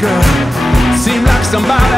Seem like somebody